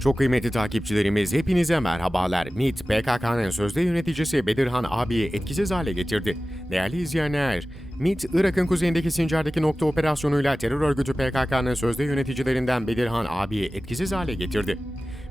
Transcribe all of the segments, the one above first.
Çok kıymetli takipçilerimiz hepinize merhabalar. MİT, PKK'nın sözde yöneticisi Bedirhan abiyi etkisiz hale getirdi. Değerli izleyenler, MİT, Irak'ın kuzeyindeki Sincar'daki nokta operasyonuyla terör örgütü PKK'nın sözde yöneticilerinden Bedirhan abiyi etkisiz hale getirdi.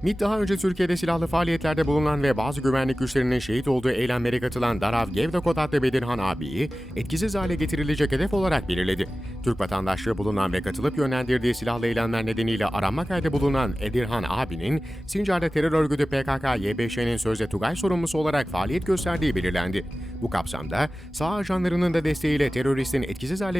MİT daha önce Türkiye'de silahlı faaliyetlerde bulunan ve bazı güvenlik güçlerinin şehit olduğu eylemlere katılan Darav Gevdakot adlı Bedirhan abiyi etkisiz hale getirilecek hedef olarak belirledi. Türk vatandaşlığı bulunan ve katılıp yönlendirdiği silahlı eylemler nedeniyle aranma kaydı bulunan Edirhan abinin Sincar'da terör örgütü PKK-YBŞ'nin sözde Tugay sorumlusu olarak faaliyet gösterdiği belirlendi. Bu kapsamda sağ ajanlarının da desteğiyle teröristin etkisiz hale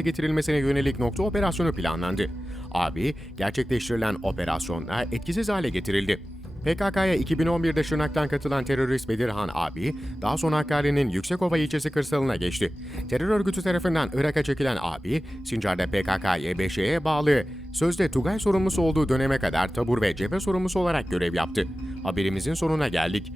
getirilmesine yönelik nokta operasyonu planlandı. Abi gerçekleştirilen operasyonla etkisiz hale getirildi. PKK'ya 2011'de Şırnak'tan katılan terörist Bedirhan abi, daha sonra Hakkari'nin Yüksekova ilçesi kırsalına geçti. Terör örgütü tarafından Irak'a çekilen abi, Sincar'da PKK-YBŞ'ye bağlı, sözde Tugay sorumlusu olduğu döneme kadar tabur ve cephe sorumlusu olarak görev yaptı. Haberimizin sonuna geldik.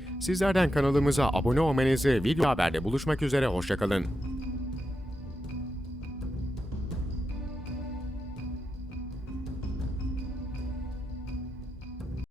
Sizlerden kanalımıza abone olmanızı, video haberde buluşmak üzere, hoşçakalın.